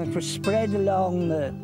and it was spread along the,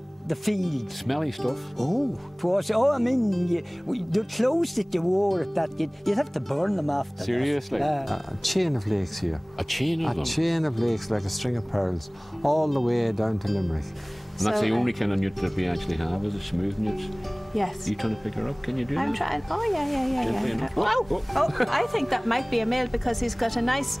the field. Smelly stuff. Oh, it was. Oh, I mean, you, the clothes that you wore at that, you'd, you'd have to burn them after. that. Seriously? Yeah. A chain of lakes here. A chain of A them. chain of lakes like a string of pearls, all the way down to Limerick. and that's So, the uh, only kind of newt that we actually have, is a smooth newts? Yes. Are you trying to pick her up? Can you do that? I'm that? trying. Oh yeah, yeah, yeah, Gently yeah. enough. Oh, Oh, oh, I think that might be a male because he's got a nice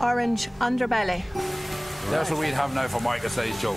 orange underbelly. That's what we'd have now for Micah size, Jo.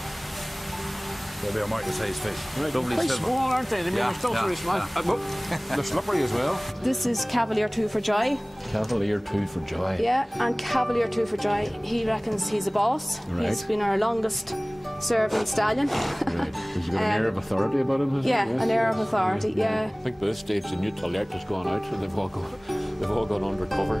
There'll be a Micah size fish. Right. Lovely Quite silver. small, aren't they? They Yeah, are still yeah, very small. yeah. Uh. They're slippery as well. This is Cavalier 2 for Joy. Cavalier two for joy. Yeah, and Cavalier 2 for Joy. He reckons he's a boss. Right. He's been our longest serving stallion. Right. He's he got an Um, air of authority about him? has he? Yeah, Yes. an air of authority, yeah. I think by this stage the newt alert has gone out and they've all gone, they've all gone undercover.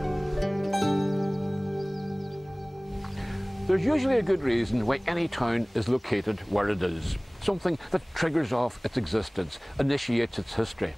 There's usually a good reason why any town is located where it is. Something that triggers off its existence, initiates its history.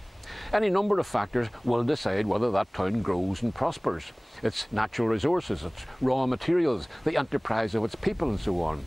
Any number of factors will decide whether that town grows and prospers. Its natural resources, its raw materials, the enterprise of its people and so on.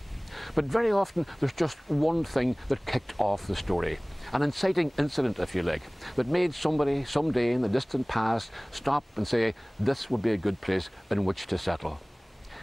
But very often there's just one thing that kicked off the story. An inciting incident, if you like, that made somebody someday in the distant past stop and say, this would be a good place in which to settle.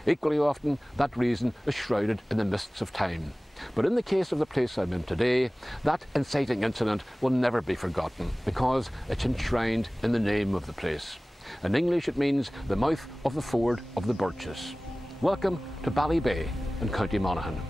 Equally often, that reason is shrouded in the mists of time. But in the case of the place I'm in today, that inciting incident will never be forgotten because it's enshrined in the name of the place. In English, it means the mouth of the ford of the Birches. Welcome to Ballybay in County Monaghan.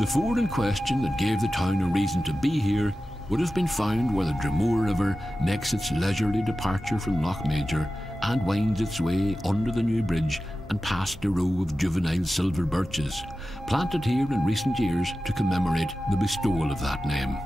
The ford in question that gave the town a reason to be here would have been found where the Dromore River makes its leisurely departure from Lough Major and winds its way under the new bridge and past a row of juvenile silver birches, planted here in recent years to commemorate the bestowal of that name.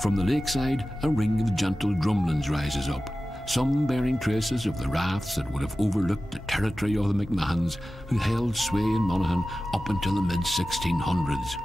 From the lakeside, a ring of gentle drumlins rises up, some bearing traces of the rafts that would have overlooked the territory of the McMahons, who held sway in Monaghan up until the mid 1600s.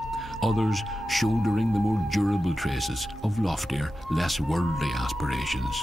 Others shouldering the more durable traces of loftier, less worldly aspirations.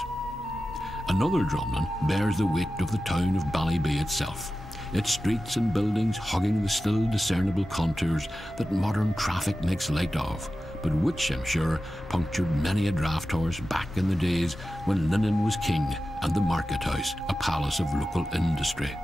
Another drumlin bears the weight of the town of Ballybay itself, its streets and buildings hugging the still discernible contours that modern traffic makes light of, but which, I'm sure, punctured many a draught horse back in the days when linen was king and the market house a palace of local industry.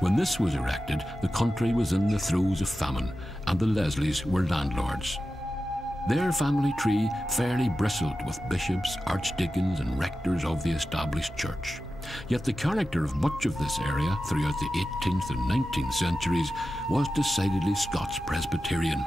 When this was erected, the country was in the throes of famine, and the Leslies were landlords. Their family tree fairly bristled with bishops, archdeacons, and rectors of the established church. Yet the character of much of this area throughout the 18th and 19th centuries was decidedly Scots Presbyterian,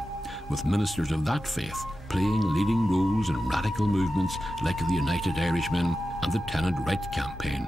with ministers of that faith playing leading roles in radical movements like the United Irishmen and the Tenant Right campaign.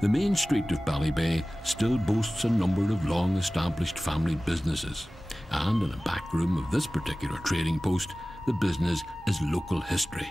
The main street of Ballybay still boasts a number of long established family businesses, and in a back room of this particular trading post, the business is local history.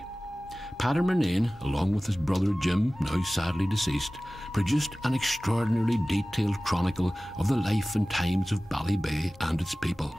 Peadar Murnane, along with his brother Jim, now sadly deceased, produced an extraordinarily detailed chronicle of the life and times of Ballybay and its people.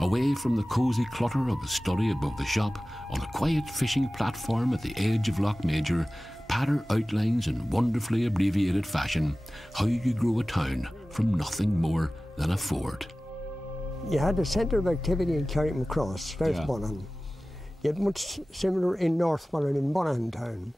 Away from the cosy clutter of a study above the shop, on a quiet fishing platform at the edge of Loch Lochmajor, Peadar outlines in wonderfully abbreviated fashion how you grow a town from nothing more than a ford. You had a centre of activity in Carrickmacross, South Yeah. Monaghan. You had much similar in North Monaghan, in Monaghan town.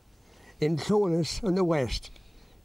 In Clones on the west,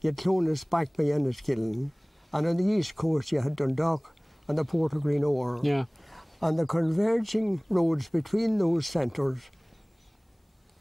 you had Clones back by Enniskillen. And on the east coast, you had Dundalk and the Port of Greenore. Yeah. And the converging roads between those centres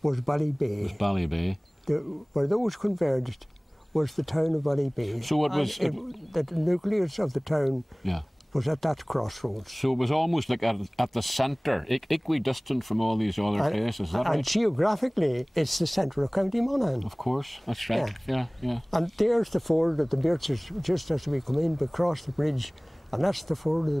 was Ballybay. Ballybay. The, where those converged was the town of Ballybay. So it And was- it- the nucleus of the town Yeah. Was at that crossroads. So it was almost like at, at the centre, equidistant from all these other And- places. And right? geographically, it's the centre of County Monaghan. Of course, that's right. Yeah, yeah. And there's the ford of the Birches, just as we come in, we cross the bridge, and that's the ford of the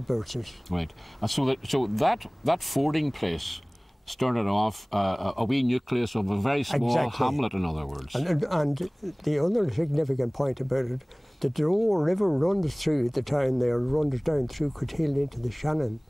Birches. Right. And so that so that that fording place started off uh, a, a wee nucleus of a very small Exactly. hamlet, in other words. And, and the other significant point about it, the Dromore River runs through the town there, runs down through Cootehill into the Shannon,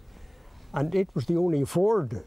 and it was the only ford,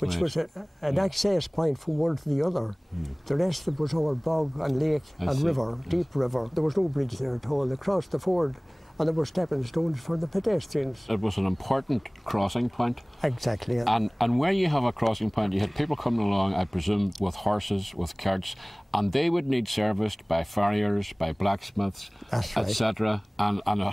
which Right. was a, an access point from one to the other. Hmm. The rest of it was all bog and lake. I and see, river, yes. deep river. There was no bridge there at all. They crossed the ford and there were stepping stones for the pedestrians. It was an important crossing point. Exactly. And, and where you have a crossing point, you had people coming along, I presume, with horses, with carts, and they would need serviced by farriers, by blacksmiths, right. etc. And, and a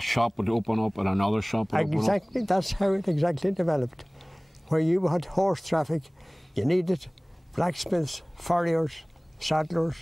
shop would open up and another shop would open up. Exactly, that's how it exactly developed. Where you had horse traffic, you needed blacksmiths, farriers, saddlers,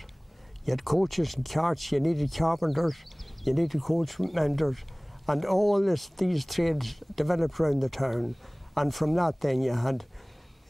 you had coaches and carts, you needed carpenters, you needed coach menders, and all this, these trades developed around the town. And from that, then you had,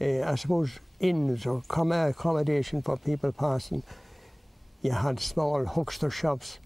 uh, I suppose, inns or com- accommodation for people passing. You had small huckster shops,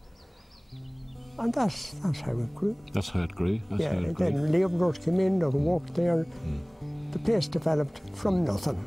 and that's that's how it grew. That's how it grew. That's Yeah, how it grew. then labourers came in or worked there. The place developed from nothing.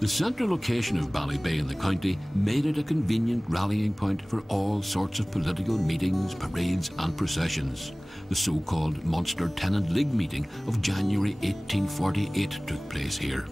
The central location of Ballybay in the county made it a convenient rallying point for all sorts of political meetings, parades, and processions. The so called Monster Tenant League meeting of January 1848 took place here.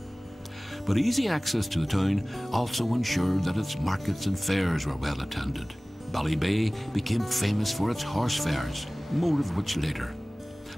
But easy access to the town also ensured that its markets and fairs were well attended. Ballybay became famous for its horse fairs, more of which later.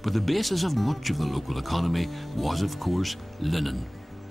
But the basis of much of the local economy was, of course, linen.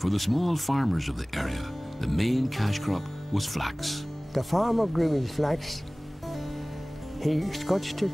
For the small farmers of the area, the main cash crop was flax. The farmer grew his flax, he scotched it,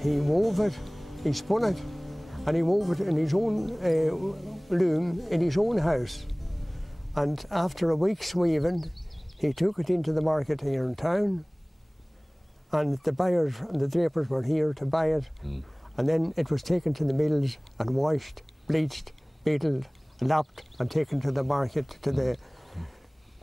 he wove it, he spun it, and he wove it in his own uh, loom in his own house. And after a week's weaving, he took it into the market here in town, and the buyers and the drapers were here to buy it. And then it was taken to the mills and washed, bleached, beetled, lapped, and taken to the market, to the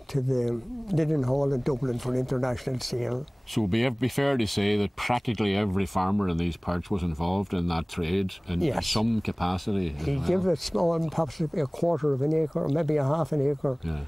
to the linen hall in Dublin for international sale. So it would be, be fair to say that practically every farmer in these parts was involved in that trade in, in some capacity. He well. gave it small, perhaps a quarter of an acre, or maybe a half an acre, Yeah.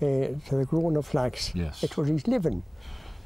uh, to the growing of flax. Yes. It was his living.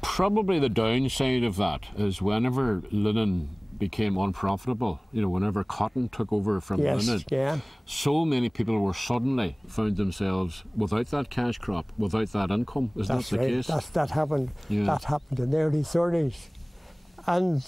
Probably the downside of that is whenever linen became unprofitable, you know, whenever cotton took over from yes, linen, yeah. so many people were suddenly found themselves without that cash crop, without that income. Is that the right. case? That's, that happened. Yeah. That happened in the early 30s, and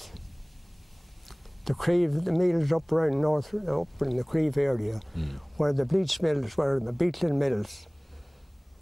the Creve, the mills up around north, up in the Creve area, Hmm. where the bleach mills were, and the beetling mills,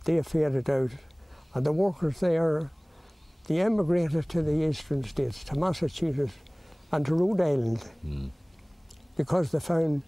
they faded out, and the workers there, they emigrated to the eastern states, to Massachusetts, and to Rhode Island, Hmm. because they found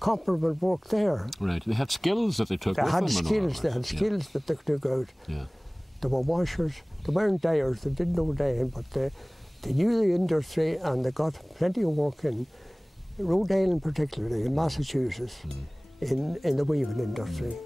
comparable work there. Right. They had skills that they took They with had them. skills. They had yeah. skills that they took out. Yeah. They were washers. They weren't dyers. They didn't know dyeing, but they, they knew the industry and they got plenty of work in Rhode Island, particularly in Massachusetts, in, in the weaving industry.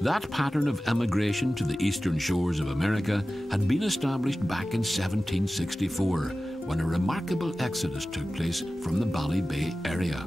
That pattern of emigration to the eastern shores of America had been established back in 1764 when a remarkable exodus took place from the Ballybay area.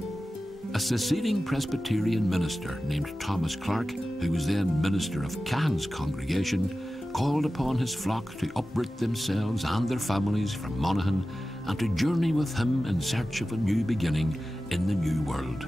A seceding Presbyterian minister named Thomas Clark, who was then minister of Cahan's congregation, called upon his flock to uproot themselves and their families from Monaghan and to journey with him in search of a new beginning in the new world.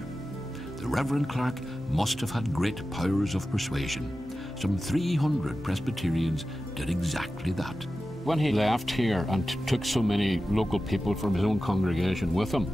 The Reverend Clark must have had great powers of persuasion. Some 300 Presbyterians did exactly that. When he left here and took so many local people from his own congregation with him,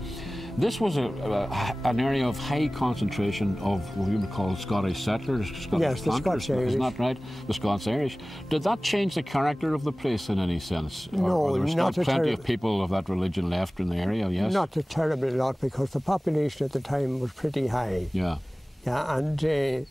this was a, a, an area of high concentration of what we would call Scottish settlers, Scottish Yes, the planters, Scots-Irish. isn't that right? The Scots Irish. Did that change the character of the place in any sense? No, or there were still plenty of people of that religion left in the area, yes? Not a terrible lot because the population at the time was pretty high. Yeah. Yeah, and uh,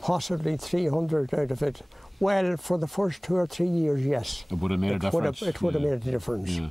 possibly 300 out of it. Well, for the first two or three years, yes. It would have made a it would have, difference. it would have made a difference. Yeah.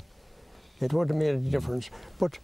It would have made a difference. But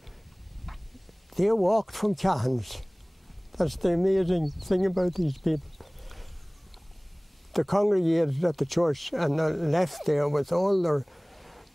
they walked from Cahan's. That's the amazing thing about these people. They congregated at the church and they left there with all their,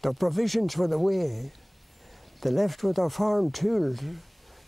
their provisions for the way. They left with their farm tools,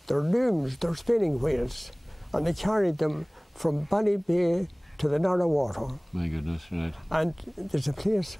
their looms, their spinning wheels, and they carried them from Ballybay to the Narrow Water. My goodness, right. And there's a place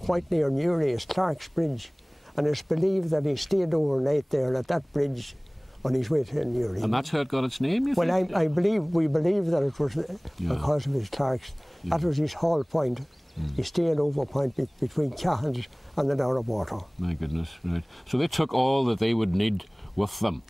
quite near Newry, it's Clark's Bridge, and it's believed that he stayed overnight there at that bridge on his way to Newry. And that's how it got its name, you well, I? I believe we believe that it was Yeah. because of his Clark's. That was his whole point. Hmm. You stay over Overpoint be- between Cahans and the Narrow Water. My goodness, right. So they took all that they would need with them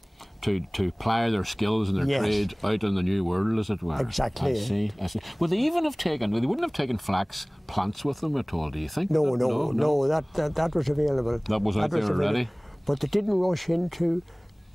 to, to ply their skills and their Yes. trade out in the new world, as it were. Exactly. I see, I see. Would they even have taken, they wouldn't have taken flax plants with them at all, do you think? No, That- no, no, that, that, that was available. That was out there available. already? But they didn't rush into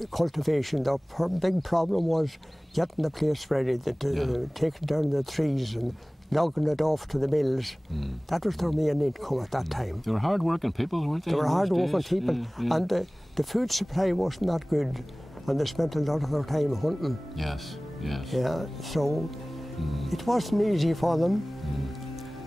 cultivation. The big problem was getting the place ready, the, the, Yeah. taking down the trees and logging it off to the mills. Hmm. That was their main income at that time. They were hard working people, weren't they? They were in hard working people, Yeah, yeah. and the, the food supply wasn't that good, and they spent a lot of their time hunting. Yes, yes. Yeah, so Hmm. it wasn't easy for them.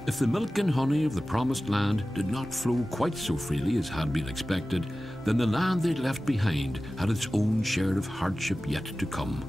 If the milk and honey of the promised land did not flow quite so freely as had been expected, then the land they'd left behind had its own share of hardship yet to come.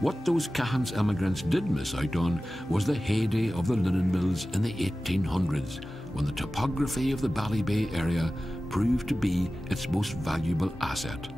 What those Cahans emigrants did miss out on was the heyday of the linen mills in the 1800s, when the topography of the Ballybay area proved to be its most valuable asset.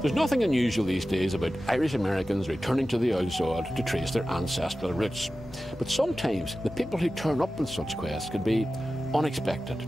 There's nothing unusual these days about Irish Americans returning to the outside to trace their ancestral roots. But sometimes the people who turn up on such quests can be unexpected.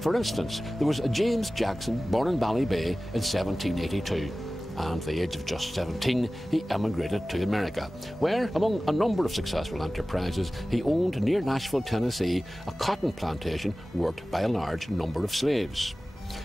For instance, there was a James Jackson born in Ballybay in 1782. And at the age of just 17, he emigrated to America, where, among a number of successful enterprises, he owned near Nashville, Tennessee, a cotton plantation worked by a large number of slaves.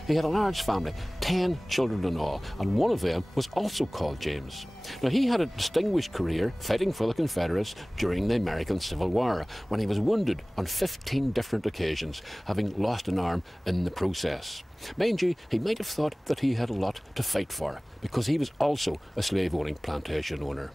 He had a large family, 10 children in all, and one of them was also called James. Now, he had a distinguished career fighting for the Confederates during the American Civil War, when he was wounded on 15 different occasions, having lost an arm in the process. Mind you, he might have thought that he had a lot to fight for, because he was also a slave owning plantation owner.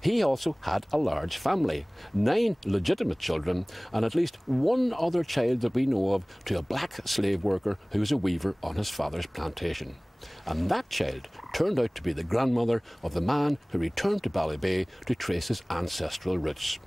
He also had a large family, nine legitimate children, and at least one other child that we know of to a black slave worker who was a weaver on his father's plantation. And that child turned out to be the grandmother of the man who returned to Ballybay to trace his ancestral roots.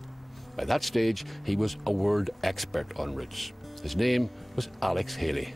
By that stage, he was a world expert on roots. His name was Alex Haley.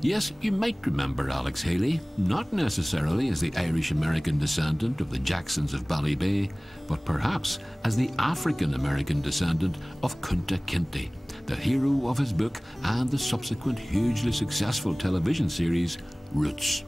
Yes, you might remember Alex Haley, not necessarily as the Irish American descendant of the Jacksons of Ballybay, but perhaps as the African American descendant of Kunta Kinte, the hero of his book and the subsequent hugely successful television series Roots.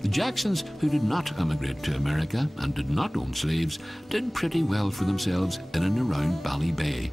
The Jacksons, who did not emigrate to America and did not own slaves, did pretty well for themselves in and around Ballybay.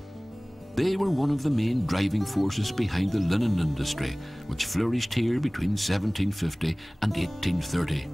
They were one of the main driving forces behind the linen industry, which flourished here between 1750 and 1830.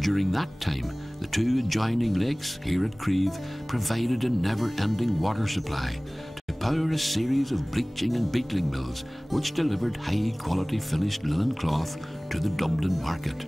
During that time, the two adjoining lakes here at Creve provided a never-ending water supply to power a series of bleaching and beetling mills, which delivered high-quality finished linen cloth to the Dublin market.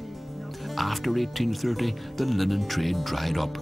After 1830, the linen trade dried up,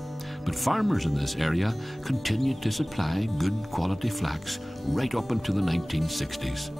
but farmers in this area continued to supply good quality flax right up into the 1960s.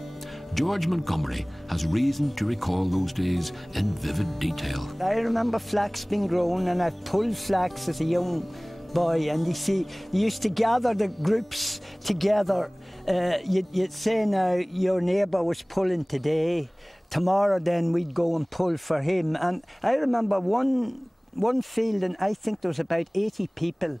George Montgomery has reason to recall those days in vivid detail. I remember flax being grown, and I pulled flax as a young boy. And you see, you used to gather the groups together. Uh, you'd, you'd say now your neighbour was pulling today. Tomorrow, then we'd go and pull for him. And I remember one one field, and I think there was about 80 people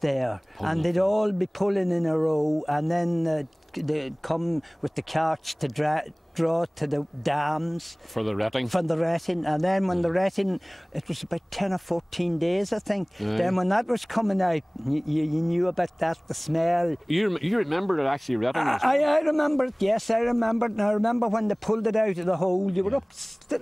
there, and they'd all be pulling in a row, and then uh, they'd come with the carts to dra- draw to the dams For the retting? for the retting. And then when the mm. retting, it was about 10 or 14 days, I think. Then when that was coming out, you, you, you knew about that, the smell. You, you remember it actually retting? as I. I remember it, yes, I remember it. And I remember when they pulled it out of the hole, you were up,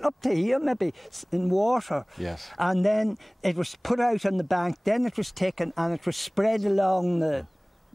up to here maybe in water. Yes. And then it was put out on the bank, then it was taken and it was spread along the,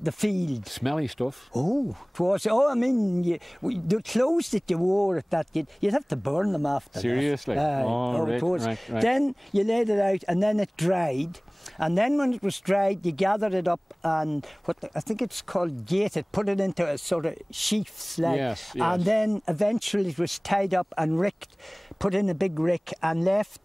the fields. Smelly stuff. Oh, it was. Oh, I mean, you, the clothes that you wore at that, you'd, you'd have to burn them after. Seriously? Aye. Oh, oh, it right, was. right, right. Then you laid it out, and then it dried. And then when it was dried, you gathered it up and what the, I think it's called gated, put it into a sort of sheaths, like, Yes, and then eventually it was tied up and ricked put in a big rick and left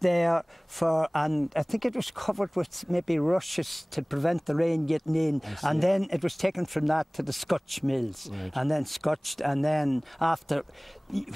there for, and I think it was covered with maybe rushes to prevent the rain getting in. And then it was taken from that to the Scotch mills Right. and then scotched. And then after,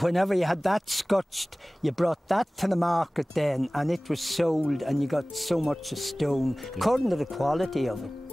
whenever you had that scotched, you brought that to the market then and it was sold and you got so much a stone according to the quality of it.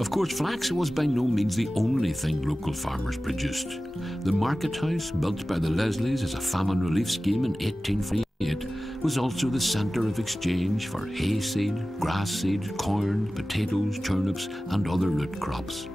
Of course, flax was by no means the only thing local farmers produced. The market house, built by the Leslies as a famine relief scheme in 1848, was also the centre of exchange for hayseed, grass seed, corn, potatoes, turnips, and other root crops.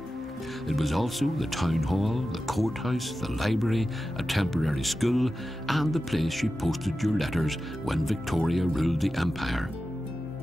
It was also the town hall, the courthouse, the library, a temporary school, and the place you posted your letters when Victoria ruled the empire.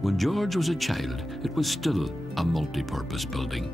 When George was a child, it was still a multi purpose building.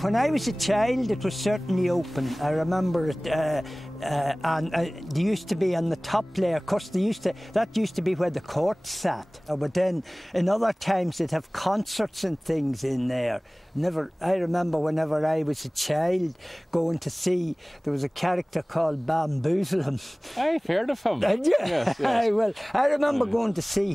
When I was a child, it was certainly open. I remember it, uh, uh, and uh, they used to be on the top layer. Of course, they used to. That used to be where the court sat. Uh, But then, in other times, they'd have concerts and things in there. Never. I remember whenever I was a child, going to see. There was a character called Bamboozle him. I've heard of him. Did you? Yes, yes. well, I remember going to see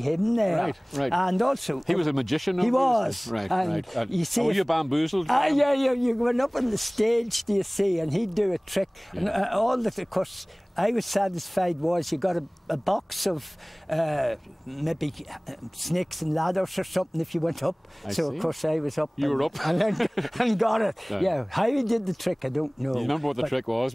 him there. Right, right. And also, He was a magician. He was. Right, right. And You see, oh, you bamboozled. Ah, him? yeah, yeah. You went up on the stage, do you see, and he'd do a trick. And uh, all that, of course, I was satisfied was you got a, a box of uh, maybe uh, snakes and ladders or something if you went up. I so, see. of course, I was up. You and, were up. And, then, and got it. Yeah. Yeah. How he did the trick, I don't know. You remember what the But trick was,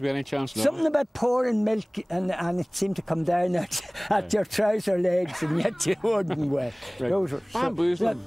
by any chance? No? Something about pouring milk and, and it seemed to come down at, at your trouser legs and yet you wouldn't wet. Right. Those were so-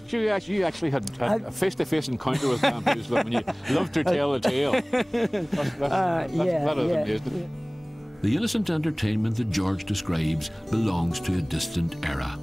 You actually, you actually had, had I- a face-to-face encounter with Bamboozle when you loved to tell the tale. That's, that's, Uh, that's, yeah, that is yeah. amazing. The innocent entertainment that George describes belongs to a distant era.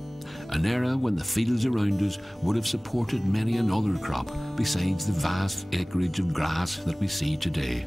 An era when the fields around us would have supported many another crop besides the vast acreage of grass that we see today.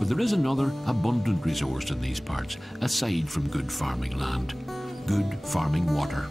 But there is another abundant resource in these parts, aside from good farming land good farming water.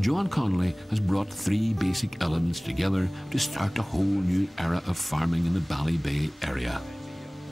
John Connolly has brought three basic elements together to start a whole new era of farming in the Ballybay area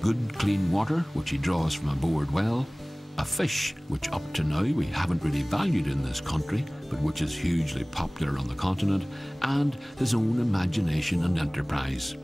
good clean water, which he draws from a bored well, a fish, which up to now we haven't really valued in this country, but which is hugely popular on the continent, and his own imagination and enterprise.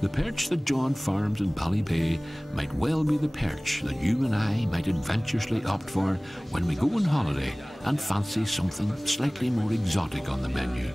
The perch that John farms in Ballybay might well be the perch that you and I might adventurously opt for when we go on holiday and fancy something slightly more exotic on the menu.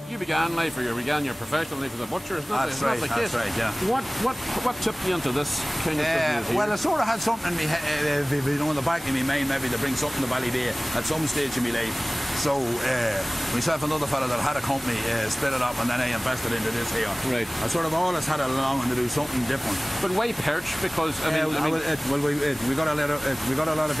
You began life, or you began your professional life as a butcher, isn't That's it? That right, the that's right, yeah. What, what, what tipped you into this kind of Uh, well, I sort of had something in me, uh, you know, in the back of my mind, maybe to bring something to Valley Ballybay at some stage in my life. So, uh, myself and another fella that had a company uh, split it up, and then I invested into this here. Right. I sort of always had a longing to do something different. but why perch? Because I mean, Uh, I mean well, it- well, we, it- we got a lot of uh, we got a lot of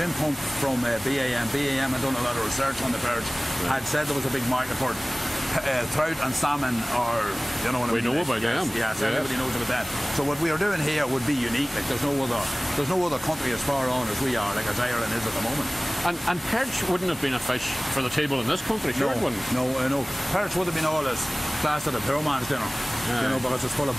input from uh, BIM. BIM had done a lot of research on the perch. Had said there was a big market for it. Uh, trout and salmon, are, you know what I We mean? know about yes, them. Yes, Yes. everybody knows about that. So what we are doing here would be unique. Like there's no other, there's no other country as far on as we are, like as Ireland is at the moment. and, and perch wouldn't have been a fish for the table in this country, sure no, wouldn't. no, uh, no. Perch would have been all as classed at a poor man's dinner. You know, because it's full of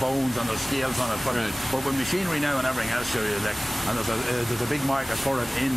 bones and there's scales on it. But, Right. but with machinery now and everything else, sure, like, and there's a, uh, there's a big market for it in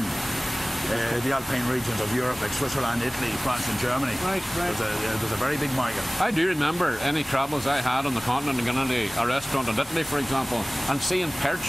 uh, the Alpine regions of Europe, like Switzerland, Italy, France, and Germany. Right, right. There's a, uh, there's a very big market. I do remember any travels I had on the continent and going into a restaurant in Italy, for example, and seeing perch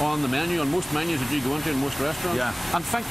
on the menu on most menus that you go into in most restaurants. Yeah. And think,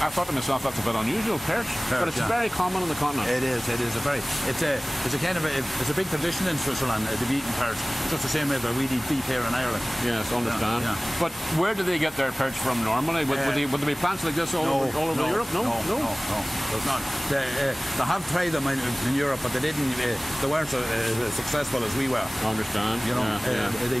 I thought to myself, that's a bit unusual, perch, but it's yeah. very common on the continent. It is. It is a very. It's a. It's a kind of. A, it's a big tradition in Switzerland. Uh, to be eating perch, just the same way that we eat beef here in Ireland. Yes, I understand. yeah. But where do they get their perch from normally? Would, would, Uh, they, would there be plants like this all over, all over Europe? No, no, no, no. There's not. They, uh, they have tried them in, in Europe, but they didn't. Uh, they weren't so uh, successful as we were. I understand. You know, Yeah, uh, yeah. they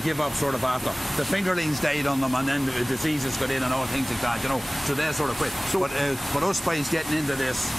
give up sort of after the fingerlings died on them, and then the diseases got in and all things like that. You know, so they sort of quit. So, but, uh, but us boys getting into this,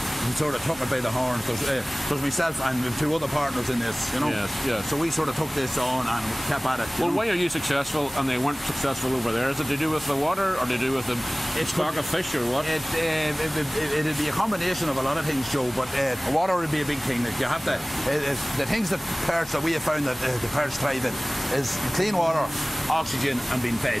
we sort of took it by the horns. because uh, myself and two other partners in this. You know, Yes, yes. So we sort of took this on and kept at it. Well, know. why are you successful and they weren't successful over there? Is it to do with the water or to do with the It's stock good- of fish or what? It, uh, it, it, it'd be a combination of a lot of things, Jo, but uh, water would be a big thing. Like you have to, uh, the things that perch that we have found that uh, the perch thrive in is clean water, oxygen, and being fed.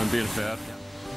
and being fed.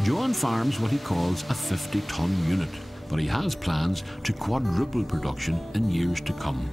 John farms what he calls a 50 ton unit, but he has plans to quadruple production in years to come.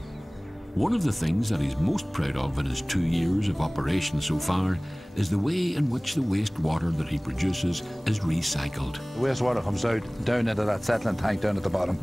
One of the things that he's most proud of in his two years of operation so far is the way in which the wastewater that he produces is recycled. The wastewater comes out down into that settling tank down at the bottom.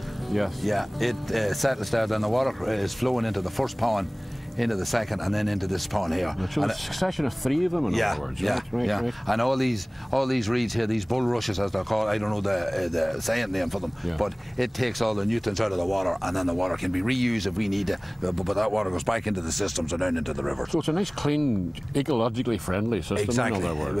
Yes. Yeah, it uh, settles there, then the water is flowing into the first pond, into the second, and then into this pond here. So And a succession of three of them, in yeah, other words. yeah, right, right, yeah. right. And all these, all these reeds here, these bulrushes as they're called, I don't know the uh, the science name for them, Yeah. but it takes all the nutrients out of the water, and then the water can be reused if we need it. But, but that water goes back into the systems and down into the rivers. So it's a nice, clean, ecologically friendly system, exactly. in other words.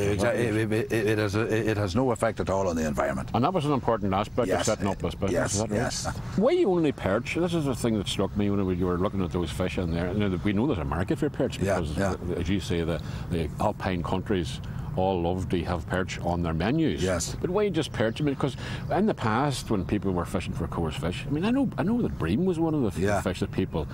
Exactly. It, it, it, has it has no effect at all on the environment. And that was an important aspect Yes, of setting up this business. yes, is that right? yes. Why you only perch? This is the thing that struck me when you were looking at those fish in there. You know, we know there's a market for perch Yeah, because, yeah. Uh, as you say, the, the alpine countries all love to have perch on their menus. Yes. But why just perch? I mean, because in the past, when people were fishing for coarse fish, I mean, I know, I know that bream was one of the Yeah. fish that people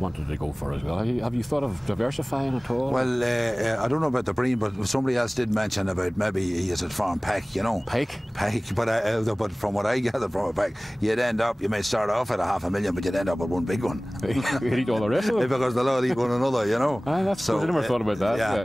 wanted to go for as well. Have you, have you thought of diversifying at all? Well, uh, uh, I don't know about the bream, but somebody else did mention about maybe he is at farm pike, you know. Pike? Pike, but, uh, uh, but from what I gather from a pike, you'd end up, you may start off at a half a million, but you'd end up with one big one. you eat all the rest of them. because they'll all eat one another, you know. Ah, that's. I never uh, thought about that. Yeah. yeah.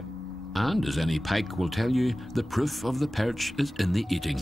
And as any pike will tell you, the proof of the perch is in the eating.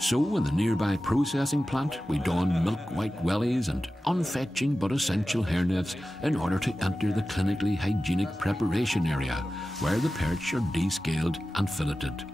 So, in the nearby processing plant, we don milk white wellies and unfetching but essential hairnets in order to enter the clinically hygienic preparation area, where the perch are descaled and filleted.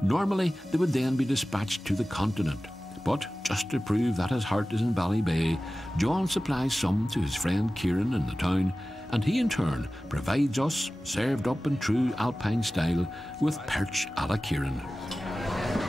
Normally, they would then be dispatched to the continent. But just to prove that his heart is in Ballybay, John supplies some to his friend Kieran in the town, and he in turn provides us, served up in true Alpine style, with perch a la Kieran.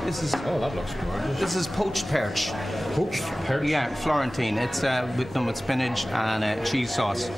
This is Oh, that looks gorgeous. this is poached perch. Poached perch? Yeah, Florentine. It's uh, with them with spinach and uh, cheese sauce.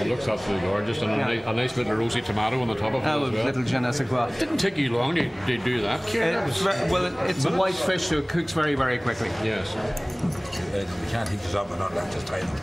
It looks absolutely gorgeous, and Yeah. a, a nice little rosy tomato on the top of it Uh, as well. little je ne sais quoi. Didn't take you long to, to do that, Kieran. That It's was- ve- well, it's a white fish, so it cooks very, very quickly. Yes. Uh, we can't heat this up and not that, just tie them.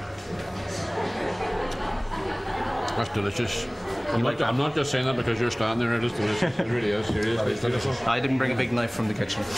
That's delicious. I'm not, I'm not just saying that because you're standing there. It is delicious. It really is. Seriously, it's delicious. I didn't bring a big knife from the kitchen.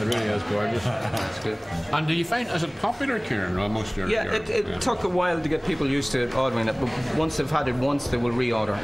It really is gorgeous. It's good. And do you find is it popular, Kieran, amongst your? Yeah, your- it, it yeah. took a while to get people used to ordering it, but once they've had it once, they will reorder.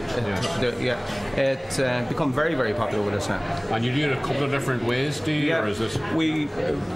It, Yeah. yeah, it's uh, become very, very popular with us now. And you do it a couple of different ways, do you? Or is this? we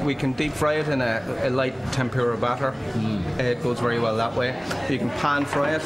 we can deep fry it in a, a light tempura batter. It goes very well that way. You can pan fry it.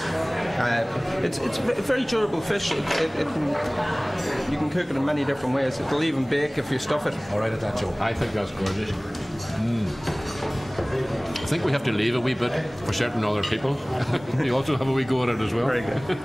Uh, it's it's a very durable fish. It, it, it can, you can cook it in many different ways. It'll even bake if you stuff it. All right at that, Jo. I think that's gorgeous. Mm. I think we have to leave a wee bit for certain other people. you also have a wee go at it as well. Very good.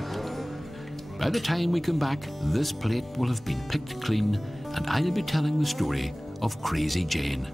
By the time we come back, this plate will have been picked clean, and I'll be telling the story of Crazy Jane.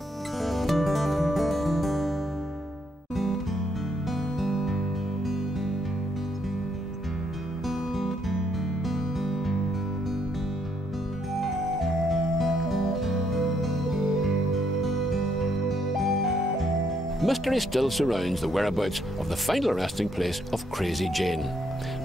Mystery still surrounds the whereabouts of the final resting place of Crazy Jane.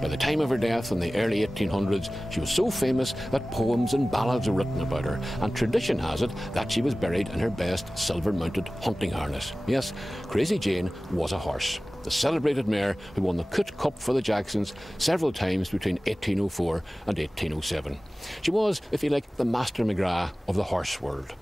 By the time of her death in the early 1800s, she was so famous that poems and ballads are written about her, and tradition has it that she was buried in her best silver mounted hunting harness. Yes, Crazy Jane was a horse. The celebrated mare who won the Coot Cup for the Jacksons several times between 1804 and 1807. She was, if you like, the Master McGrath of the horse world.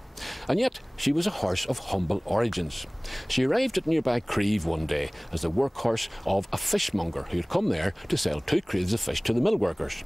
And yet, she was a horse of humble origins. She arrived at nearby Creve one day as the workhorse of a fishmonger who had come there to sell two crates of fish to the mill workers.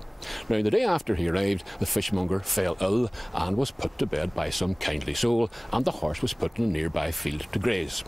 Now, the day after he arrived, the fishmonger fell ill and was put to bed by some kindly soul, and the horse was put in a nearby field to graze.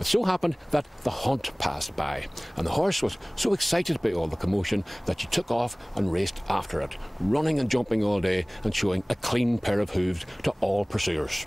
It so happened that the hunt passed by, and the horse was so excited by all the commotion that she took off and raced after it, running and jumping all day and showing a clean pair of hooves to all pursuers.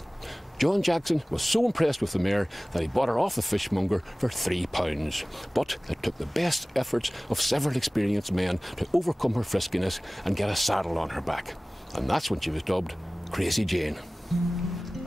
John Jackson was so impressed with the mare that he bought her off the fishmonger for three pounds. But it took the best efforts of several experienced men to overcome her friskiness and get a saddle on her back. And that's when she was dubbed Crazy Jane.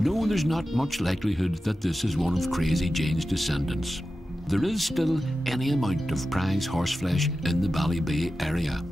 No, there's not much likelihood that this is one of Crazy Jane's descendants. There is still any amount of prize horseflesh in the Ballybay area.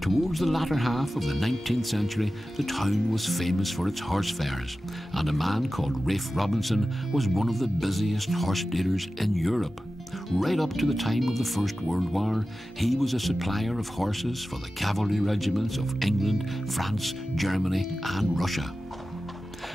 Towards the latter half of the 19th century, the town was famous for its horse fairs, and a man called Rafe Robinson was one of the busiest horse dealers in Europe. Right up to the time of the First World War, he was a supplier of horses for the cavalry regiments of England, France, Germany, and Russia.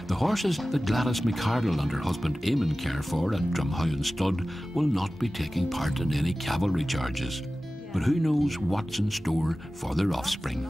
The horses that Gladys McCardle and her husband Eamon care for at Drumhowen Stud will not be taking part in any cavalry charges. But who knows what's in store for their offspring?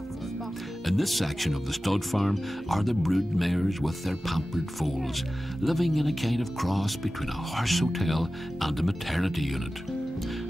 In this section of the stud farm are the brood mares with their pampered foals, living in a kind of cross between a horse hotel and a maternity unit.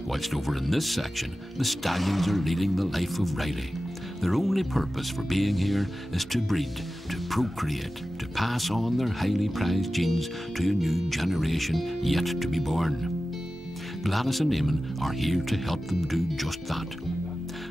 Whilst over in this section, the stallions are leading the life of Riley. Their only purpose for being here is to breed, to procreate, to pass on their highly prized genes to a new generation yet to be born. Gladys and Eamon are here to help them do just that.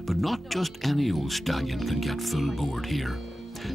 But not just any old stallion can get full board here.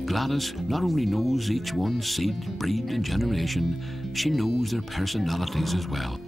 Gladys not only knows each one's seed, breed, and generation, she knows their personalities as well.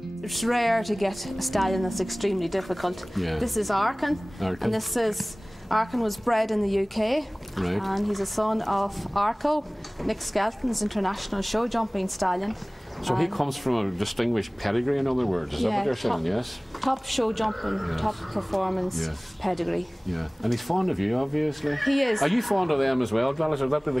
It's rare to get a stallion that's extremely difficult. Yeah. This is Arkin, Arkin. and this is Arkin was bred in the UK, Right. and he's a son of Arko, Nick Skelton's international show jumping stallion. So he comes from a distinguished pedigree, in other words. Is that what you're saying? Yes. top show jumping, Yes. top performance Yes. pedigree. Yeah. And he's fond of you, obviously. He is. Are you fond of them as well, Gladys? Would that be the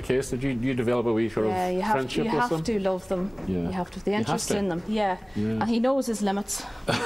case? Did you, you develop a wee sort Yeah, of you have, friendship you with have them? to love them. Yeah. You have to have the interest in them. Yeah. Yeah. And he knows his limits.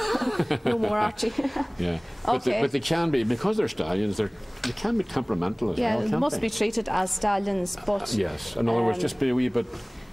no more Archie. Yeah. But, they, Okay. but they can be, because they're stallions, they're, they can be temperamental as yeah, well, they must they? be treated as stallions, but Yes. In other words, um, just be a wee bit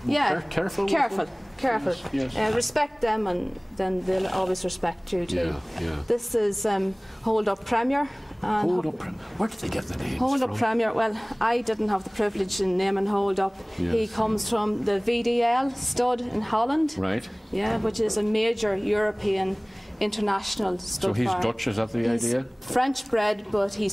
yeah, care- careful. careful. Careful. Yes. Uh, respect them, and then they'll always respect you too. Yeah, yeah. This is um, Hold Up Premier. And Hold up. Where did they get the name? Hold Up? Premier. Well, I didn't have the privilege in naming Hold Up. Yes. He comes from the VDL stud in Holland. Right. Yeah, which is a major European international So stud he's. Dutch, is that the He's idea? French bred, but he's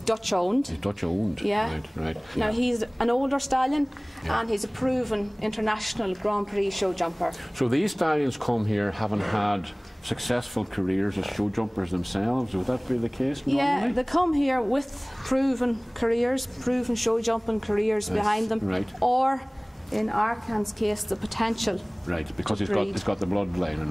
Dutch owned. He's Dutch owned. Yeah. Right, right. Now yeah. he's an older stallion, Yeah. and he's a proven international Grand Prix show jumper. So these stallions come here haven't had successful careers as show jumpers themselves. Would that be the case Yeah, they come here with proven careers, proven show jumping careers Yes, behind them, right. or in Arkan's case, the potential. Right, because he's got he's got the bloodline in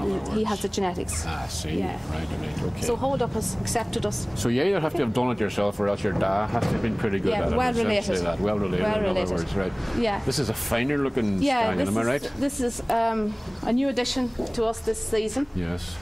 other words. He has the genetics. Ah, see. Yeah. Right, right, okay. So Hold Up has accepted us. So yeah you either have to have done it yourself or else your dad has to have been pretty good Yeah, at it. well essentially related. That. Well related, Well in other related. words, right. Yeah. This is a finer looking Yeah, stallion, am I right? this is um, a new addition to us this season. Yes.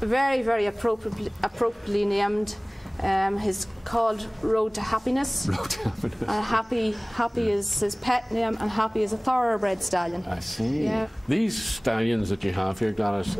Very, very appropriately, appropriately named. Um, he's called Road to Happiness. Road to Happiness. Uh, happy, happy is his pet name, and Happy is a thoroughbred stallion. I see. Yeah. These stallions that you have here, Gladys,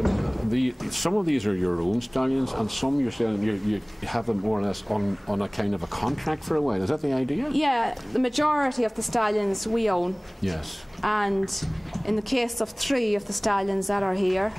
the, some of these are your own stallions, and some you're saying you, you have them more or less on, on a kind of a contract for a while. Is that the idea? Yeah, the majority of the stallions we own, Yes. and in the case of three of the stallions that are here,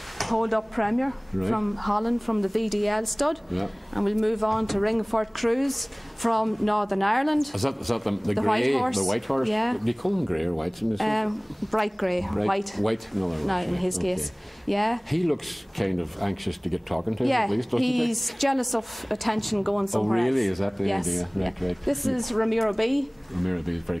Hold Up Premier Right. from Holland from the VDL stud, Yeah. and we'll move on to Ringford Cruise from Northern Ireland. Is that, is that the, the, The grey, white horse. the white horse? Yeah. Do you call them grey or white? in this Um, bright grey, white. White, in other. No, in his okay. case. Yeah. He looks kind of anxious to get talking to Yeah, at least, doesn't he's jealous of attention going somewhere Oh, somewhere really? else. Is that the yes. idea? Right, yeah. right. This is Ramiro B. Ramiro B is very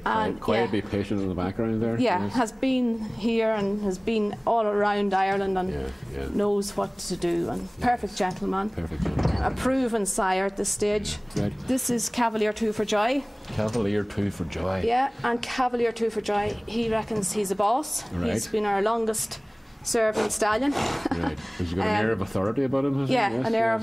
quiet, yeah. be patient in the background there. Yeah, yes. has been here and has been all around Ireland and Yeah, knows what to do. And perfect gentleman, Perfect. yeah. a proven sire at this stage. Right. This is Cavalier Two for Joy. Cavalier 2 for joy. Yeah, and Cavalier Two for Joy. He reckons he's a boss. Right. He's been our longest serving stallion. Right. Has he got an Um, air of authority about him? Yeah, Yes, an air of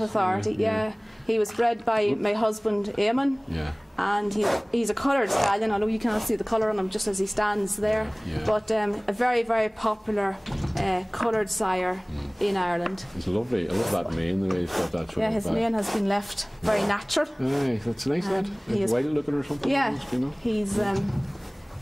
authority. Yeah, he was bred by my husband Eamon. Yeah. and he, he's a coloured stallion, although you cannot see the colour on him just as he stands there. Yeah. But um, a very, very popular uh, coloured sire Mm. in Ireland. It's lovely. I love that mane, the way he's got that sort Yeah, his back. mane has been left very natural. Aye, that's nice, that. Um, is- white looking or something? Yeah, almost, You know? he's um,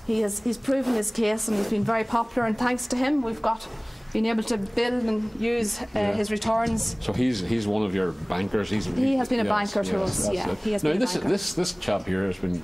he has he's proven his case and he's been very popular. And thanks to him, we've got been able to build and use uh, Yeah. his returns. So he's he's one of your bankers. He's He has been a yes, banker to yes, us, that's yeah, it. he has now been a this banker. this this chap here has been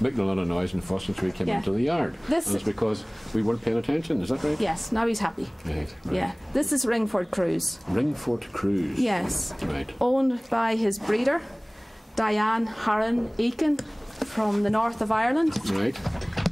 making a lot of noise and fuss since we came Yeah. into the yard. This- and it's because we weren't paying attention. Is that right? Yes, now he's happy. Right. right. Yeah, this is Ringford Cruise. Ringford Cruise. Yes, Right. owned by his breeder. Diane Harron Eakin from the north of Ireland, Right.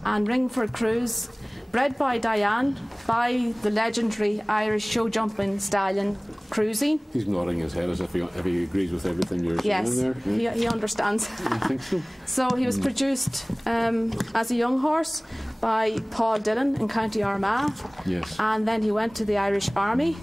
and Ringford Cruise, bred by Diane by the legendary Irish show jumping stallion Cruising. He's nodding his head as if he, if he agrees with everything you're Yes, saying there. he, he understands. I think so. So he was produced um, as a young horse by Paul Dillon in County Armagh, Yes. and then he went to the Irish Army,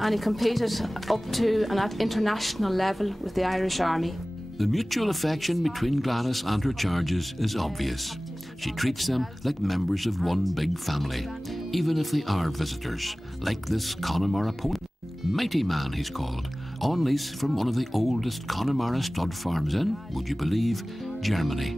and he competed up to and at international level with the Irish Army. The mutual affection between Gladys and her charges is obvious. She treats them like members of one big family, even if they are visitors, like this Connemara pony. Mighty Man, he's called, on lease from one of the oldest Connemara stud farms in, would you believe, Germany.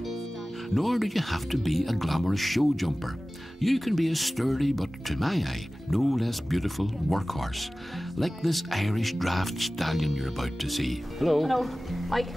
Nor do you have to be a glamorous show jumper. You can be a sturdy but, to my eye, no less beautiful workhorse, like this Irish draft stallion you're about to see. Hello. Hello, Mike.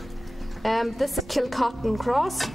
Um, this is Kilcotton Cross.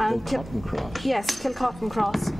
And Kil- Cotton cross. yes, Kilcotton Cross.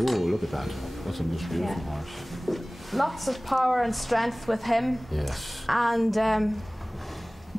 Oh, look at that. That's a most beautiful Yeah. horse. Lots of power and strength with him. Yes. And um,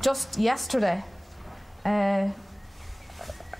just yesterday, uh,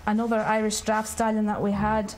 another Irish draft stallion that we had,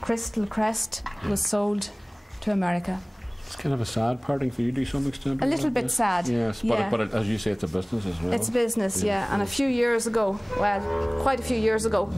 Crystal Crest, was sold to America. It's kind of a sad parting for you to some extent. A little bit Yes. sad, Yes, but, yeah. it, but it, as you say, it's a business as well. It's business, Yeah, yeah. And a few years ago, well, quite a few years ago,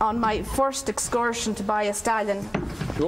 on my first excursion to buy a stallion,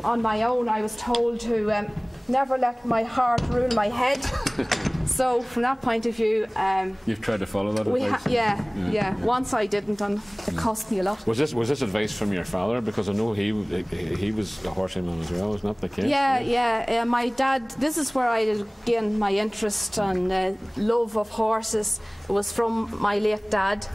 on my own, I was told to um, never let my heart rule my head. so, from that point of view, um, You've tried to follow that advice. yeah, Yeah, yeah, Once I didn't, and it cost me a lot. Was this was this advice from your father? Because I know he he, he was a horseman as well. Is not the case? Yeah, yeah. Uh, my dad. This is where I gained my interest and uh, love of horses. It was from my late dad,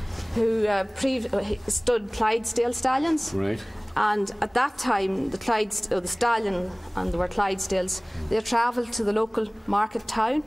who uh, pre- uh, stood Clydesdale stallions. Right. And at that time, the Clydes, uh, the stallion, and there were Clydesdales. They travelled to the local market town,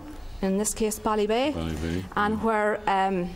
in this case Ballybay, Ballybay, and where um,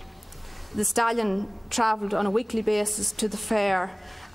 the stallion travelled on a weekly basis to the fair,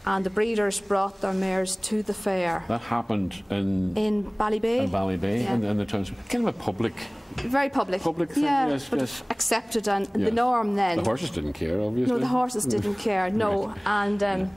and the breeders brought their mares to the fair That happened in in Ballybay. in Ballybay Yeah. and in the towns. Kind of a public. Very public. Public thing, yeah, yes, but yes. accepted and Yes. the norm then. The horses didn't care, obviously. no, the horses didn't care. No, and um,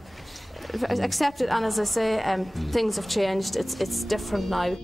v- accepted. And as I say, um, Hmm. things have changed. It's it's different now.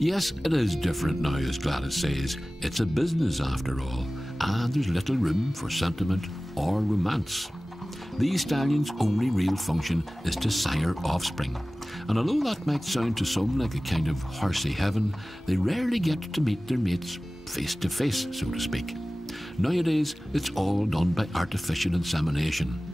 Yes, it is different now, as Gladys says. It's a business after all, and there's little room for sentiment or romance. These stallions' only real function is to sire offspring. And although that might sound to some like a kind of horsey heaven, they rarely get to meet their mates face to face, so to speak. Nowadays, it's all done by artificial insemination.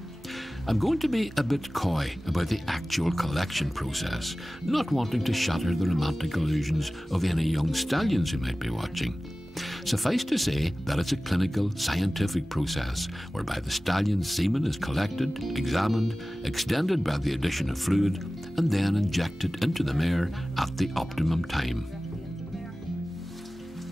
I'm going to be a bit coy about the actual collection process, not wanting to shatter the romantic illusions of any young stallions who might be watching. Suffice to say that it's a clinical, scientific process whereby the stallion's semen is collected, examined, extended by the addition of fluid, and then injected into the mare at the optimum time.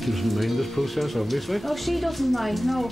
She doesn't mind this process, obviously. Oh, she doesn't mind. No.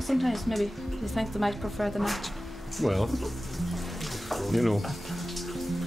Sometimes maybe you think they might prefer the match. Well, you know,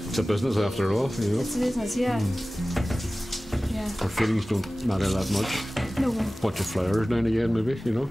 it's a business after all. You know, It's a business, yeah. Hmm. Yeah. our feelings don't matter that much. No. Bunch of flowers now and again, maybe. You know,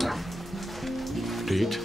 to eat.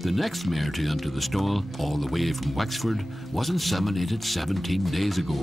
The next mare to enter the stall, all the way from Wexford, was inseminated 17 days ago,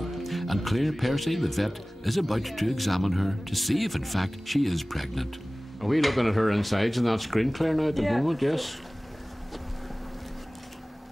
and Claire Percy, the vet, is about to examine her to see if in fact she is pregnant. Are we looking at her insides in that screen, Claire, now at the Yeah. moment? Yes.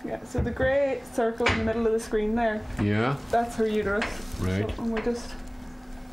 Yeah, so the grey circle in the middle of the screen there, Yeah. that's her uterus. Right. So, and we're just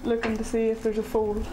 looking to see if there's a fold.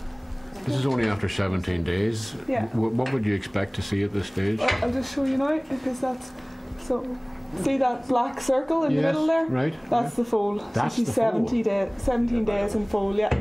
This is only after 17 days. Yeah. W- what would you expect to see at this stage? Well, I'll just show you now because that's so. See that black circle in the middle there? right, That's the fold. That's so she's the fold. 70 days, 17 days in fold. Yeah.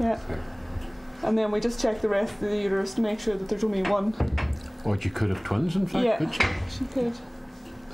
Yeah. And then we just check the rest of the uterus to make sure that there's only one. Or you could have twins, in fact, yeah. could you? She could.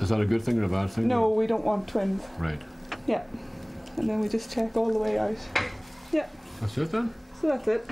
Is that a good thing or a bad thing? No, we don't want twins. Right. Yeah. And then we just check all the way out. Yeah. That's it then? So that's it.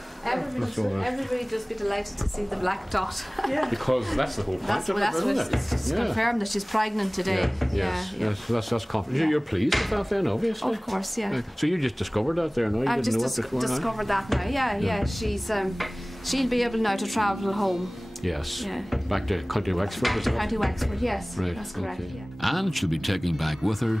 Everybody, So, everybody just be delighted to see the black dot. Yeah. Because that's the whole point That's of what it, that's isn't it? it's just Yeah. confirmed that she's pregnant today. Yeah, yes, yeah. yes, that's that's confident. You're pleased with that then, obviously. Of course, yeah. Right. So you just discovered that there, no? You I've didn't just know dis- it before now? discovered that now. Yeah, yeah. She's um, she'll be able now to travel home. Yes. Yeah. Back to County Wexford, is that? County Wexford. Yes, Right, that's correct. okay. Yeah. And she'll be taking back with her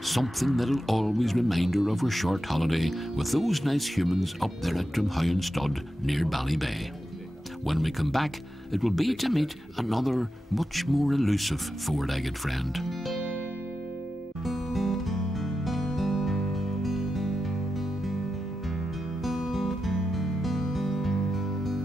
something that'll always remind her of her short holiday with those nice humans up there at Drumhowen Stud near Ballybay. When we come back, it will be to meet another much more elusive four-legged friend.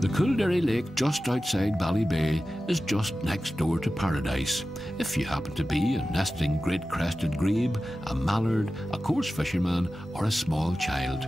The Kildare Lake just outside Ballybay is just next door to paradise. If you happen to be a nesting great crested grebe, a mallard, a coarse fisherman, or a small child.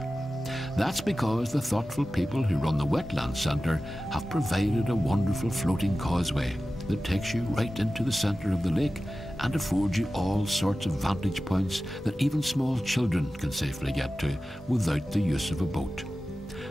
That's because the thoughtful people who run the Wetland Centre have provided a wonderful floating causeway that takes you right into the centre of the lake and affords you all sorts of vantage points that even small children can safely get to without the use of a boat.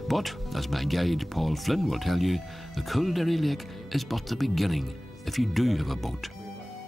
But, as my guide Paul Flynn will tell you, the Kildare Lake is but the beginning if you do have a boat.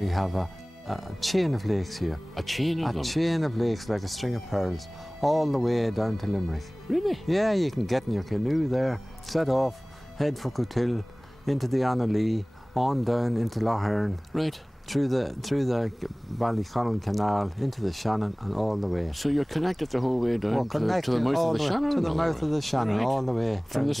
We have a, a chain of lakes here. A chain of A them? chain of lakes like a string of pearls, all the way down to Limerick. Really? Yeah, you can get in your canoe there, set off, head for Cootehill, into the Annalee, on down into Lough Erne, Right. Through the through the Ballyconnell Canal, into the Shannon, and all the way. So you're connected the whole way down to, the, to the mouth of the way- Shannon? To the mouth of the Shannon, Right. all the way. From this,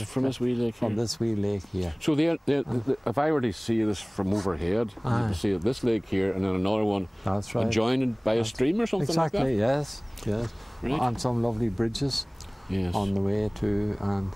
from this wee lake From here. this wee lake here. So the, the, uh-huh. the, if I were to see this from overhead, you Aye. can see this lake here and then another one That's right. adjoined by a stream or something exactly, like yes, yes. Right. On some lovely bridges yes. on the way to, and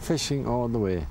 fishing all the way.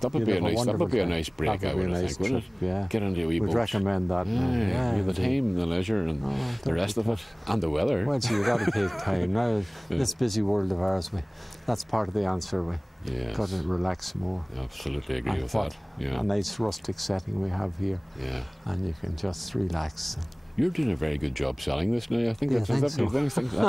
That would You'd be a nice. That would be a nice break. I would would nice think, it? Yeah. Get into a wee Would boat. recommend that. Yeah, yeah, with the time, the leisure, and Oh, the rest of it, and the weather. Well, so you've got to take time. Now, Yeah. this busy world of ours, we, that's part of the answer. We yes. got to relax more. Absolutely agree And with that. Yeah. A nice rustic setting we have here, yeah. and you can just relax. You're doing a very good job selling this now. I think Yeah, that's I think that's- so.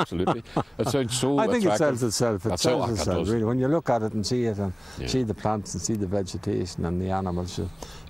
Absolutely. It sounds so I think it sells itself. It That's sells it itself, does. really. When you look at it and see it, and Yeah. see the plants and see the vegetation and the animals,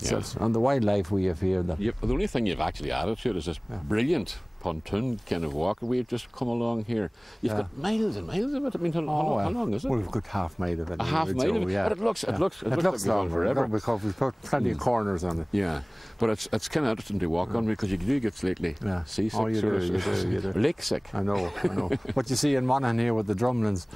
Yeah. and the wildlife we have here. That Yep, the only thing you've actually added to it is this brilliant pontoon kind of walk. We've just come along here. You've Yeah. got miles and miles of it. I mean, how, how, Oh, long, how well, long is it? Well, We've got half mile of it. A half mile of it? yeah. But it looks- it yeah. looks- it it looks looks like we're going longer forever. because we've put plenty of hmm. corners on it. Yeah, but it's it's kind of interesting to walk on because you do get slightly Yeah. seasick. Oh, you do, you do, you do. Lake sick. I know, I know. but you see in Monaghan here with the drumlins,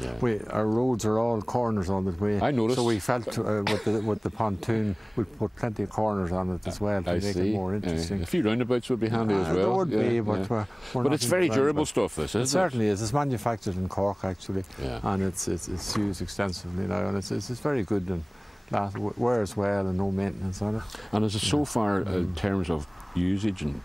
Yeah. we, our roads are all corners on it. We, I noticed. So we felt uh, with the with the pontoon, we put plenty of corners on it as well to I make see. it more Yeah, interesting. a few roundabouts would be handy as well. There would yeah, be, but we're, we're but it's very durable stuff. This It isn't certainly is. It's manufactured in Cork actually, Yeah. and it's, it's it's used extensively now, and it's it's, it's very good and last, wears well and no maintenance on it. And is it so far uh, Mm. in terms of usage and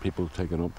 people taking up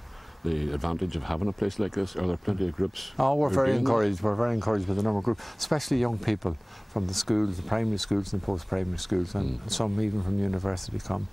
the advantage of having a place like this? Are there plenty of groups? Oh, we're very doing that? encouraged. We're very encouraged with the number of groups, especially young people from the schools, the primary schools and post-primary schools, and Mm. some even from university come.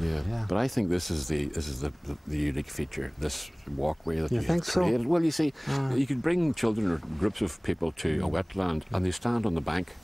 Yeah. Yeah. but I think this is the this is the, the, the unique feature. This walkway that You you, think have so? created. Well, you see, Ah. you can bring children or groups of people to a wetland and they stand on the bank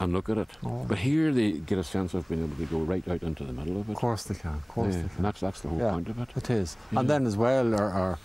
and look at it. Oh. But here they get a sense of being able to go right out into the middle of it. Of course they can. Of course Yeah, they and can. that's that's the whole Yeah. point of it. It is. Yeah. And then as well, our, our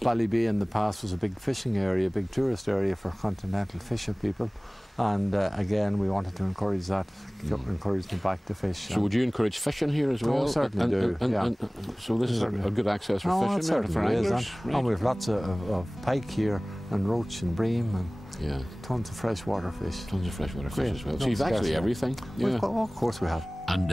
Ballybay in the past was a big fishing area, a big tourist area for continental fishing people. And uh, again, we wanted to encourage that, Mm. encourage them back to fish. So would you encourage fishing here as Oh, well? certainly and, do, and- yeah. and- and- so this is a, a good access for oh, fishing there, for certainly is. And, right? and we've lots of, of, of pike here, and roach and bream, and yeah, tons of freshwater fish. tons of freshwater Great. fish as well. So you've actually everything. Yeah. got- oh, of course we have. And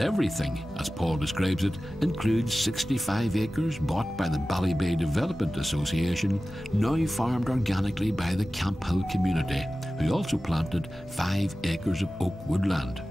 everything, as Paul describes it, includes 65 acres bought by the Ballybay Development Association, now farmed organically by the Camphill community, who also planted five acres of oak woodland.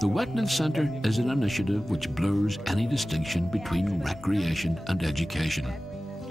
The Wetland Centre is an initiative which blurs any distinction between recreation and education.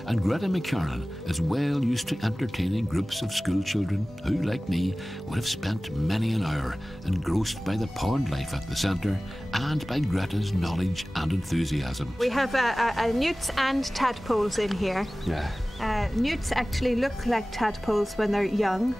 And Greta McCarran is well used to entertaining groups of school children who, like me, would have spent many an hour engrossed by the pond life at the centre and by Greta's knowledge and enthusiasm. We have uh, uh, uh, newts and tadpoles in here. Yeah. Uh, newts actually look like tadpoles when they're young.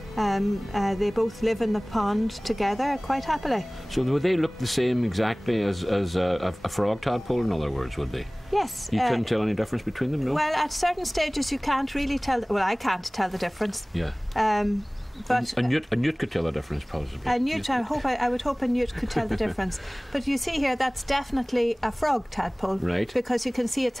Um, uh, they both live in the pond together quite happily. So would they look the same exactly as, as a, a, frog tadpole, in other words, would they? Yes. You uh, couldn't tell any difference between them, no? Well, at certain stages you can't really tell. Well, I can't tell the difference. yeah. Um, but a, newt, a newt could tell the difference, possibly. a newt, I hope I, I would hope a newt could tell the difference. But you see here, that's definitely a frog tadpole, Right. Because you can see its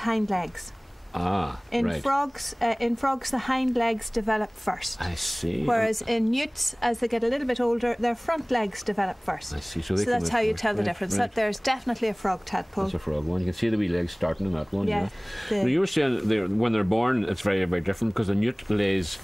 hind legs. Ah, In right. frogs, uh, in frogs, the hind legs develop first. I see. Whereas in newts, as they get a little bit older, their front legs develop first. I see. So, come that's how you tell the difference. right. That there's definitely a frog tadpole. That's a frog one. You can see the wee legs starting in that one. Yeah, Yeah. you were saying they're, when they're born, it's very, very different because a newt lays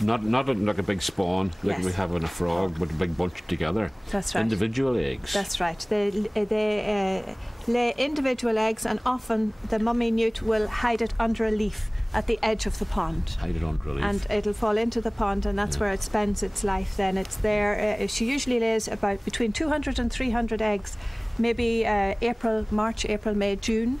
not not like a big spawn like Yes. we have in a frog, but a big bunch together. That's right. Individual eggs. That's right. They they uh, lay individual eggs, and often the mummy newt will hide it under a leaf at the edge of the pond. Hide it under a leaf. And it'll fall into the pond, and that's where it spends its life. Then it's there. Uh, she usually lays about between 200 and 300 eggs, maybe uh, April, March, April, May, June.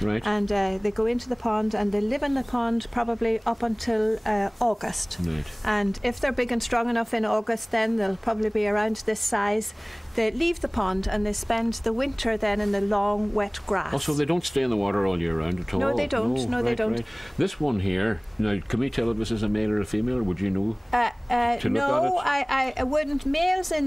Right. And uh, they go into the pond, and they live in the pond probably up until uh, August. Right. And if they're big and strong enough in August, then they'll probably be around this size. They leave the pond and they spend the winter then in the long, wet grass. Also, they don't stay in the water all year round at all. No, they don't. No, they right, don't. right. This one here, now, can we tell if this is a male or a female, or would you know? Uh, uh, to look no, at I, I, I wouldn't. Males in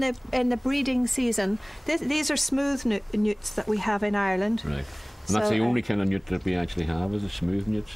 the in the breeding season. This, these are smooth newts that we have in Ireland. Right. And that's So, the uh, only kind of newt that we actually have, is a smooth newts.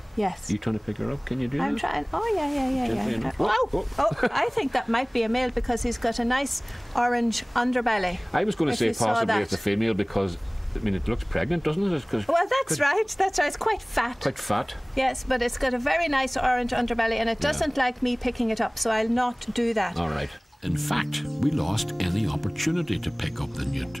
Yes. Are you trying to pick her up? Can you do I'm that? trying. Oh yeah, yeah, yeah, Gently yeah. enough. Uh, Oh, oh, oh, I think that might be a male because he's got a nice orange underbelly. I was going to If say you saw possibly that. it's a female because, I mean, it looks pregnant, doesn't it? It's 'cause Well, that's right. That's right. It's quite fat. quite fat. Yes, but it's got a very nice orange underbelly, and it doesn't like me picking it up, so I'll not do that. All right. In fact, we lost any opportunity to pick up the newt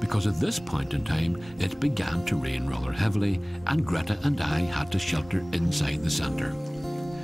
because at this point in time it began to rain rather heavily and Greta and I had to shelter inside the centre.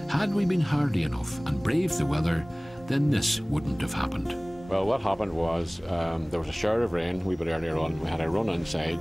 Had we been hardy enough and braved the weather, then this wouldn't have happened. Well, what happened was um, there was a shower of rain a wee bit earlier on. We had a run inside,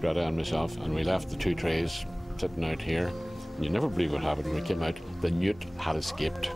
Greta and myself, and we left the two trays sitting out here. You never believe what happened when we came out. The newt had escaped.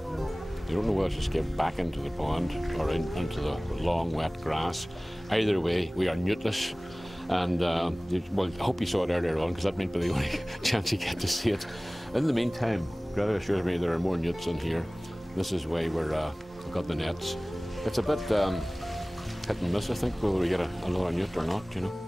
You don't know whether she escaped back into the pond or in, into the long, wet grass. Either way, we are newtless. And uh, well, I hope you saw it earlier on because that might be the only chance you get to see it. In the meantime, Greta assures me there are more newts in here. This is why we're uh, we've got the nets. It's a bit um, hit and miss, I think, whether we get a, a lot of newt or not. You know.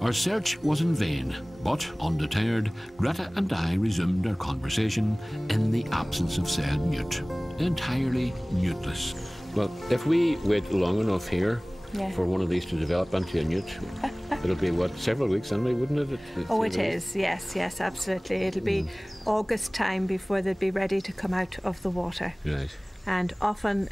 Our search was in vain, but undeterred, Greta and I resumed our conversation in the absence of said newt, entirely newtless. Well, if we wait long enough here Yeah. for one of these to develop into a newt, it'll be what several weeks anyway, wouldn't it? It- Oh, it it is. Yes, yes, absolutely. It'll be Mm. August time before they'd be ready to come out of the water. Right. And often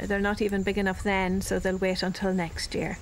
they're not even big enough then, so they'll wait until next year.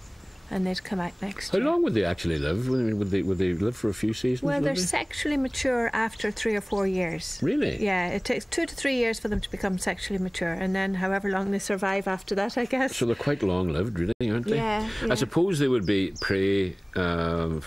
And they'd come out next How year. long would they actually live? I mean, would they would they live for a few seasons? Well, they're they? sexually mature after three or four years. Really? Yeah, it takes two to three years for them to become sexually mature, and then however long they survive after that, I guess. So they're quite long lived, really, aren't they? Yeah, yeah. I suppose they would be prey um,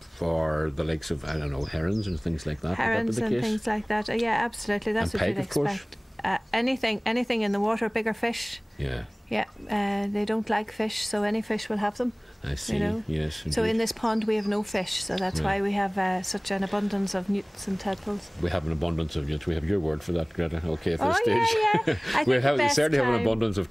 for the likes of I don't know herons and things like that. That Herons the and case? things like that. Uh, yeah, absolutely. That's And what pike, you'd of course. expect. Uh, anything, anything in the water, bigger fish. Yeah, Yeah, uh, they don't like fish, so any fish will have them. I see. know. Yes. So in this pond we have no fish, so that's Right. why we have uh, such an abundance of newts and tadpoles. we have an abundance of newts. We have your word for that, Greta. Okay, at this Oh, stage. yeah, yeah. We have, certainly have an abundance of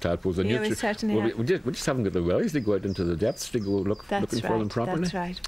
tadpoles. And Yeah, newts we certainly well, we, we, just, we just haven't got the wellies to go out into the depths to go look That's looking right. for them properly. That's right.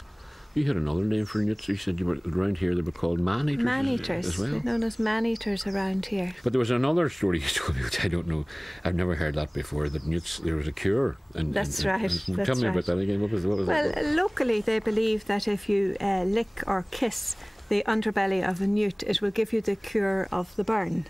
You had another name for newts. You said you were around here. They were called man eaters. Man as- eaters, as well. known as man eaters around here. But there was another story you told me, which I don't know. I've never heard that before. That newts, there was a cure. And, That's and- and- right, and that's tell me right. about that again. What was, what was Well, that? locally they believe that if you uh, lick or kiss the underbelly of a newt, it will give you the cure of the burn.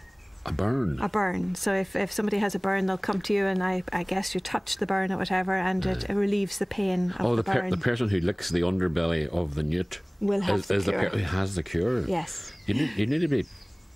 A burn. A burn. So if, if somebody has a burn, they'll come to you, and I, I guess you touch the burn or whatever, and it relieves the pain of oh, the, the, per- the person who licks the underbelly of the newt Will have is, the is the per- has the cure. yes. You need, you need to be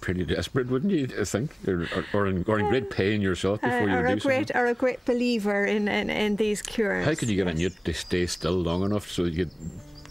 pretty desperate, wouldn't you? I think, or, or, or, in, or in great pain yourself Uh, before you or do a great something. or a great believer in, in, in these cures. How could you get a newt to stay still long enough so you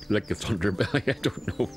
like its underbelly. I don't know.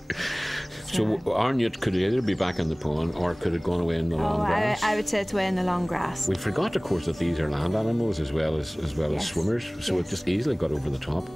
So our could either be back in the pond or could have gone away in the long Oh, I, grass. I would say it's way in the long grass. we forgot, of course, that these are land animals as well as as well as swimmers. So it just easily got over the top.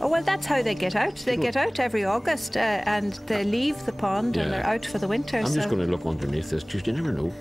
Oh well, that's how they get out. They get out every August, uh, and they leave the pond and they're out for the winter. I'm so just going to look underneath this. Just you never know.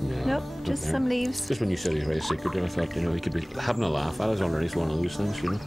No, nope, just okay. some leaves. Just when you said he's very secretive, I thought, you know, he could be having a laugh at us underneath one of those things, you know.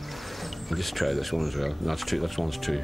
I'll just try this one as well. That's two. That's one's two.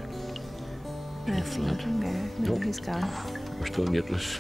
There's flat. nothing there. No, Nope. he's gone. We're still newtless.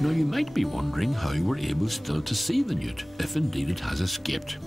Now you might be wondering how we're able still to see the newt, if indeed it has escaped.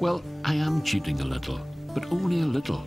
Well, I am cheating a little, but only a little.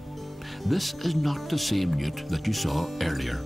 This is not the same newt that you saw earlier.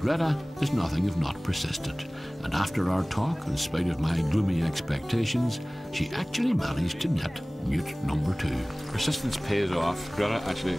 Greta is nothing if not persistent, and after our talk, in spite of my gloomy expectations, she actually managed to net newt number two. Persistence pays off. Greta actually,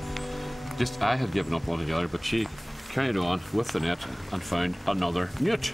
just I had given up altogether, but she carried on with the net and found another newt.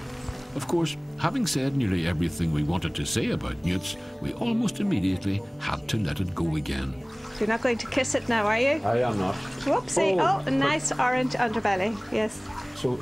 Of course, having said nearly everything we wanted to say about newts, we almost immediately had to let it go again. You're not going to kiss it now, are you? I am not. Whoopsie! Oh, Oh, a nice orange underbelly. Yes, So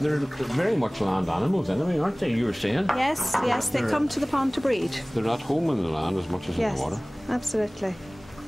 they're very much land animals anyway, aren't they? You were saying yes, yes. They come to the pond to breed. they're not home in the land as much as in the water. absolutely,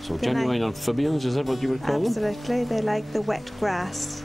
So They're genuine amphibians, is that what you would call them? absolutely. They like the wet grass,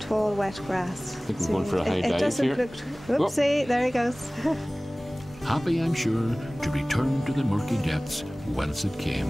tall wet grass. I think we're going for a high it, it doesn't here. look. Whoopsie! There he goes. Happy, I'm sure, to return to the murky depths whence it came.